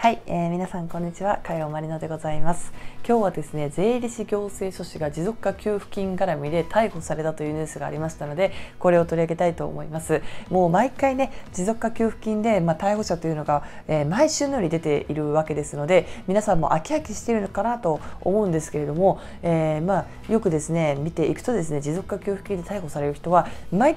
はい、えー、皆さんこんにちは、加山まりのでございます。今日はですね、税理士行政書士が持続化給付金絡みで逮捕されたというニュースがありましたので、これを取り上げたいと思います。もう毎回ね、持続化給付金で、まあ、逮捕者というのが、えー、毎週のように出ているわけですので、皆さんも飽き飽きしているのかなと思うんですけれども、えー、まあ、よくですね、見ていくとですね、持続化給付金で逮捕される人は、毎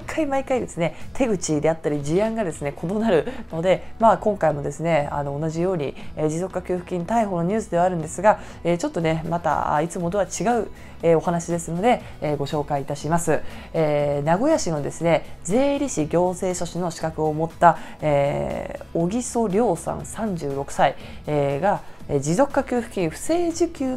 回毎回ですね、手口であったり事案がですね、異なるので、まあ、今回もですね、あの同じようにえ持続化給付金逮捕のニュースではあるんですが、えちょっとねまたいつもとは違う、えお話ですので、えご紹介いたします、え名古屋市のですね税理士行政書士の資格を持った、え小木曽亮さん36歳、えが持続化給付金不正受給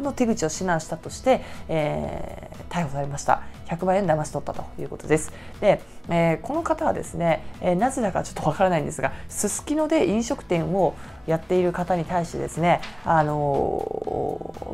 の手口を指南したとして、えー、逮捕されました。100万円騙し取ったということです。で、えー、この方はですね、えー、なぜだかちょっとわからないんですがすすきので飲食店をやっている方に対してですね、あの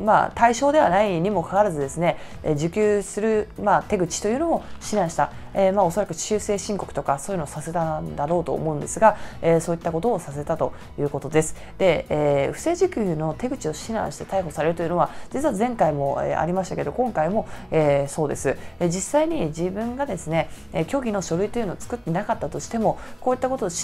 まあ、対象ではないにもかかわらずですね、え受給する、まあ、手口というのを指南した、えー、まあ、おそらく修正申告とかそういうのをさせたんだろうと思うんですが、えー、そういったことをさせたということです。で、えー、不正受給の手口を指南して逮捕されるというのは実は前回も、えありましたけど今回も、えそうです。え実際に自分がですね、え虚偽の書類というのを作ってなかったとしてもこういったことを指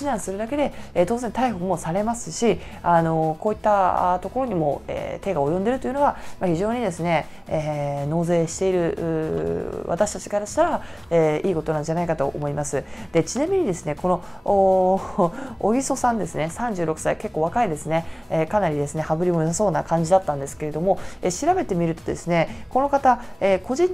南するだけで、え当然逮捕もされますしあのこういったところにも、え手がが及んでいるというのは、まあ、非常にですね、えー納税している私たちからしたら、えーいいことなんじゃないかと思います。でちなみにですねこの小木曽さんですね36歳結構若いですね、えーかなりですね羽振りも良さそうな感じだったんですけれども、えー調べてみるとですねこの方、えー個人事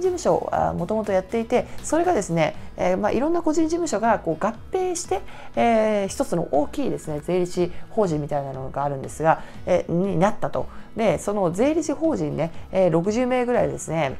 務所もともとやっていてそれがですね、えーまあ、いろんな個人事務所がこう合併して、えー、一つの大きいですね税理士法人みたいなのがあるんですが、えーになったとでその税理士法人ね、え60名ぐらいですね。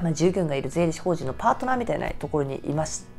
まあ、従業員がいる税理士法人のパートナーみたいなところにいまして、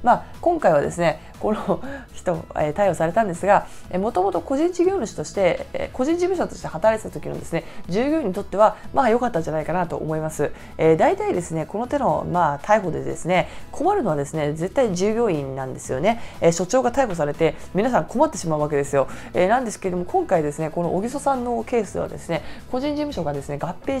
まあ、今回はですねこの人、えー、逮捕されたんですがもともと個人事業主として、えー、個人事務所として働いてた時のですね従業員にとってはまあ良かったんじゃないかなと思います、えー、大体ですねこの手の、まあ、逮捕でですね困るのはですね絶対従業員なんですよね、えー、所長が逮捕されて皆さん困ってしまうわけですよ、えー、なんですけれども今回ですねこの小木曽さんのケースではですね個人事務所がですね合併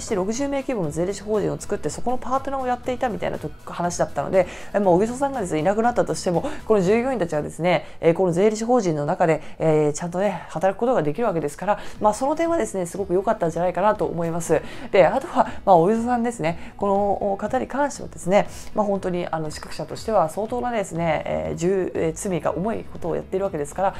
して60名規模の税理士法人を作ってそこのパートナーをやっていたみたいな話だったので、えー、まあ、小木曽さんがですねいなくなったとしてもこの従業員たちはですね、えこの税理士法人の中で、えちゃんとね働くことができるわけですから、まあ、その点はですねすごく良かったんじゃないかなと思います。であとは、まあ、おゆずさんですねこの方に関してはですね、まあ、本当にあの資格者としては相当なですね、えー、え罪が重いことをやっているわけですから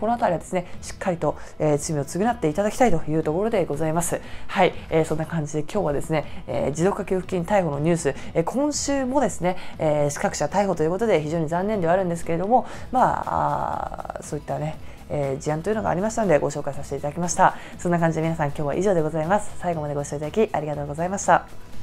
この辺りはですねしっかりと、えー、罪を償っていただきたいというところでございます。はい、えー、そんな感じで今日はですね、えー、持続化給付金逮捕のニュース、えー、今週もですね、えー、資格者逮捕ということでで非常に残念ではあるんですけれどもまあそういったねえー、事案というのがありましたのでご紹介させていただきました。そんな感じで皆さん今日は以上でございます。最後までご視聴いただきありがとうございました。